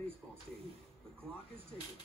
baseball stadium. The clock is ticking.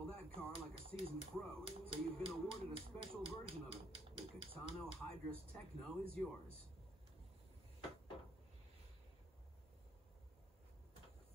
Handle that car like a seasoned pro, so you've been awarded a special version of it. The Kitano Hydros Techno is yours.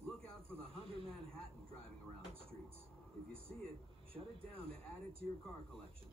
Look out for the Hunter Manhattan driving around the streets. If you see it, shut it down to add it to your car collection.